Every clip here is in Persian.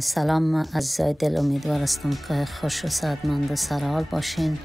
سلام عزیزای دل امیدوار هستم که خوش و سعدمند و سرحال باشین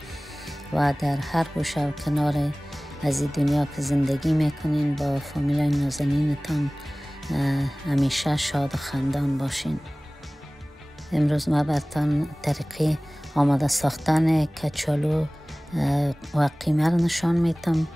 و در هر گوشه و کنار از این دنیا که زندگی می‌کنین با فامیلای نازنینتان همیشه شاد و خندان باشین. امروز ما برتان طریقه آماده ساختن کچالو و قیمه رو نشان میتم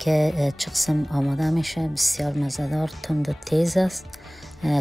که چقسم آماده میشه. بسیار مزدار تند و تیز است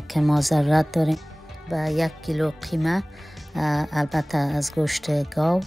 که ما ضرورت داریم. به یک کیلو قیمه البته از گوشت گاو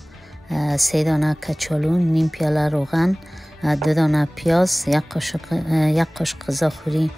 سه دانه کچالو نیم پیاله روغن دو دانه پیاز یک قاشق یک غذاخوری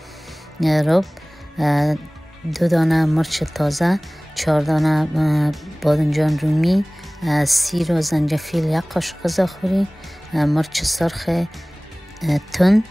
رب دو دانه مرچ تازه چهار دانه بادنجان رومی سیر و زنجفیل یک قاشق غذاخوری مرچ سرخ تند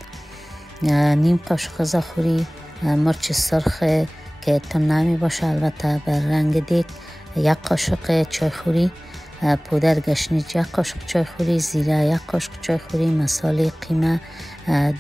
نیم قاشق غذاخوری مرچ سرخ که تون نمی باشه البته بر رنگ دیگ یک قاشق چایخوری پودر گشنیج یک قاشق چایخوری زیره یک قاشق چایخوری مساله قیمه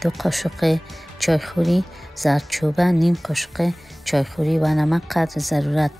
دو قاشق چایخوری زردچوبه نیم قاشق چایخوری و نمک قدر ضرورت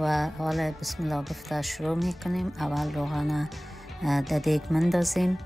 و حالا بسم الله گفته شروع می‌کنیم اول روغن در دیگ مندازیم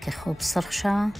که خوب سرخ شود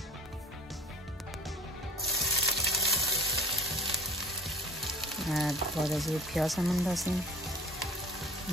بعد از او پیاز مندازیم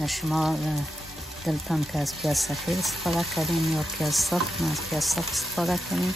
شما دلتان که از پیاز سفید استفاده کردیم یا پیاز سرخ ما از پیاز سرخ استفاده کنیم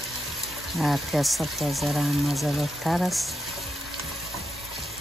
پیاز سرخ از ذره مزالوتر است.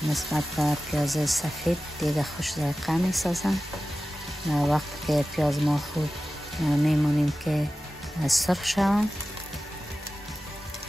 نسبت به پیاز سفید دیگه خوش ذایقه می سازن وقتی که پیاز ما خوب میمونیم که سرخ شوند.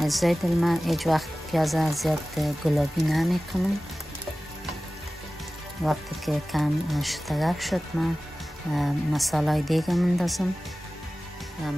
زید ما ایج وقت پیاز زیاد گلابی نمی کنم وقتی که کم شتگک شد ما مسالای دیگه مندازم.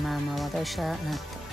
ما مواداش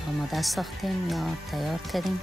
آماده ساختیم یا تیار کردیم.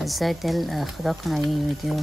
از دل خدا کنه این ویدیو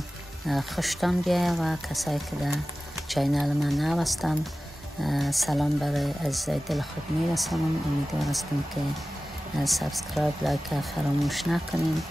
خوشتان بیایه و کسایی که در channel من نو استن سلام برای از دل خود میرسانم امیدوار هستم که subscribe like فراموش نکنیم.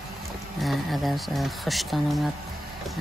اگر خوشتان آمد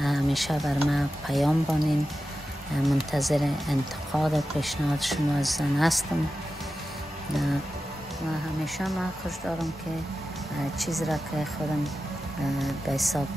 همیشه بر ما پیام بانین. منتظر انتقاد و پیشنهاد شما عزیزان هستم. و همیشه ما خوش دارم که چیز را که خودم به حساب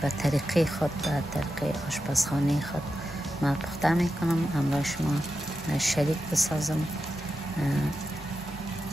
به طریقه خود به طریقه آشپزخانه خود ما پخته می‌کنم. امرا شما شریک بسازم.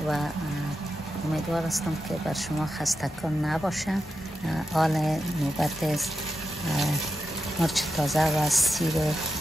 و امیدوار هستم که بر شما خسته کن نباشه حال نوبت مرچ تازه و سیر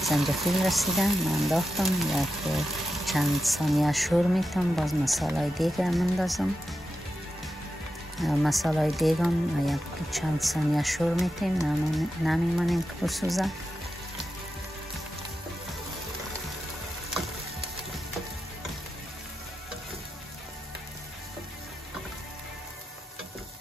زنجفیل رسیدن من انداختم یک چند ثانیه شور میتم باز مسالای دیگه مندازم مسالای دیگم یک چند ثانیه شور میتیم نمیمانیم که بسوزه.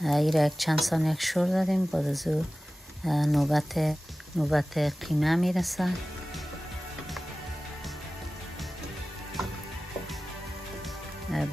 ای را یک چند ثانیه شور دادیم بعد از او نوبت نوبت قیمه می‌رسه.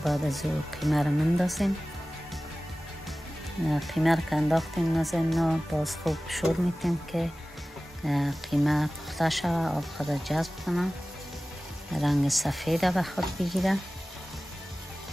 بعد از او قیمه رو مندازیم قیمه رو که انداختیم نو باز خوب شور میتیم که قیمه پخته شوه آب خود جذب کنه. رنگ سفید به خود بگیره.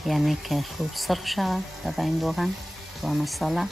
یعنی که خوب سرخ شوه در بین روغن با مساله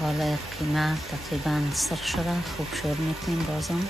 حالا قیمه تقریبا سرخ شده خوب شد. می‌کنیم بازم؟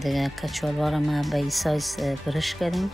دیگه کچالوار ما به این سایز برش کردیم.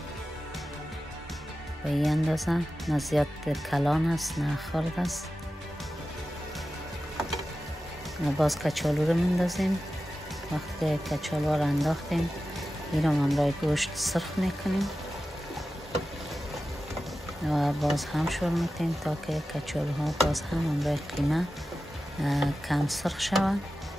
به این اندازه. نه زیاد کلان است نه خرد است. باز کچالو رو مندازیم وقتی کچالو رو انداختیم. این رو همراه گوشت سرخ می‌کنیم. و باز هم شروع میتیم تا که کچالو ها باز هم همراه قیمه کم سرخ شود.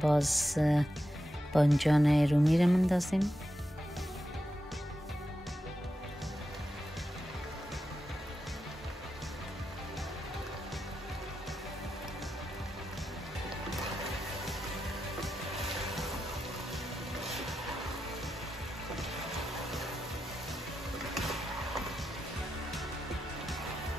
باز بانجان رومی رو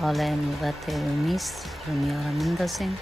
حالا نوبت رومیست رومی ها رو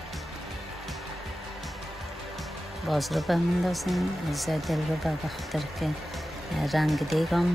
باز رو به مندازیم زیدل رو به بخاطر که رنگ دیگم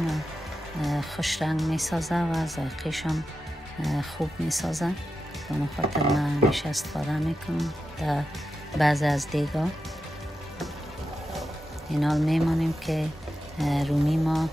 خوش رنگ می سازه و ذایقیش هم خوب می سازه به خاطر من همیشه استفاده می‌کنم در بعض از دیگا. این حال میمانیم که رومی ما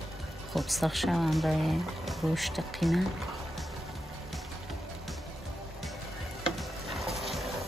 خوب سرخ شوم برای گوشت قیمه.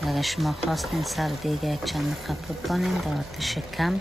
اگر شما خواستین سر دیگه یک چند دقیقه بانین در آتش کم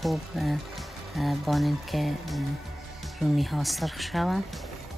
خوب بانین که رومی ها سرخ شوند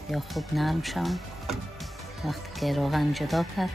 یا خوب نرم شوند. وقتی که روغن جدا کرد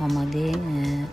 آماده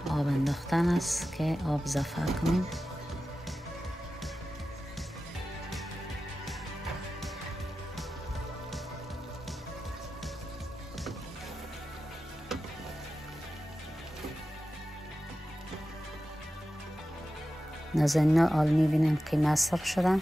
آب انداختن است که آب اضافه کنیم نازنین آل می‌بینیم قیمه سرخ شدن.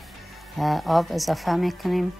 آب اضافه می‌کنیم.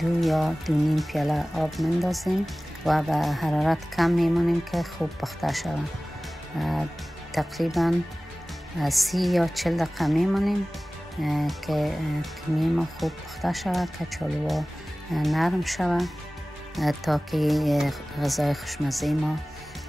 دو یا دو نیم پیاله آب مندازیم و به حرارت کم میمونیم که خوب پخته شود. تقریبا سی یا چل دقیقه میمونیم که قیمه ما خوب پخته شود کچالو نرم شود. تا که غذای خوشمزه ما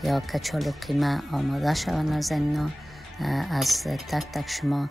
یا کچالو قیمه آماده شود نازنینا از تک تک شما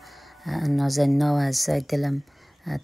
نازنینا و از دلم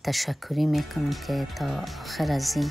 تشکری می‌کنم که تا آخر از این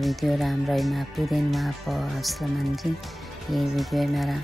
ویدیو را همراه ما بودین و با اصلمندی این ویدیو مرا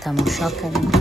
تماشا کردین.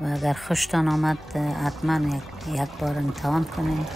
و اگر خوشتان آمد حتما یک, یک بار امتحان کنین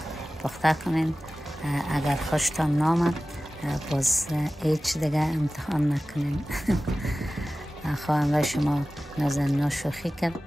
پخته کنین. اگر خوشتان نامد باز هیچ دیگه امتحان نکنین خواهم شما نازن شوخی کرد.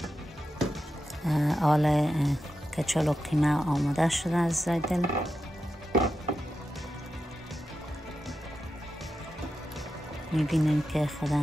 حال کچل و قیمه آماده شده از دل. می‌بینیم که خدا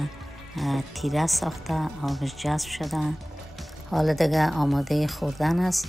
تیره ساخته آبش جذب شده. حال دیگه آماده خوردن است.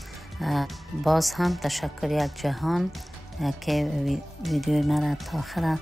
باز هم تشکر یک جهان. که ویدیوی مرا تا آخر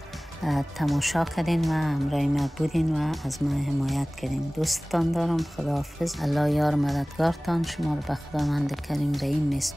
تماشا کردین و همراه ما بودین و از ما حمایت کردین. دوستتان دارم. خداحافظ. الله یار مددگارتان. شما رو به خدا مند کریم رحیم میست